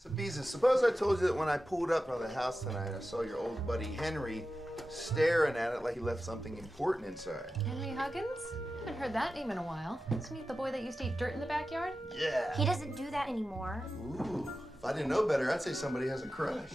So, Beezus, suppose I told you that when I pulled up on the house tonight, I saw your old buddy Henry staring at it like he left something important inside. Henry Huggins? I Haven't heard that name in a while. Isn't he the boy that used to eat dirt in the backyard? Yeah. He doesn't do that anymore. Ooh, if I didn't know better, I'd say somebody has a crush.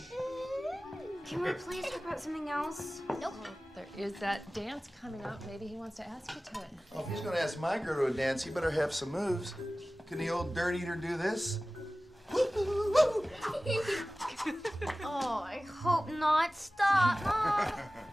Can we please talk about something else? Nope. There is that dance coming up. Maybe he wants to ask you to it. Well, if he's gonna ask my girl to a dance, he better have some moves. Can the old dirt eater do this? Oh, I hope not. Stop.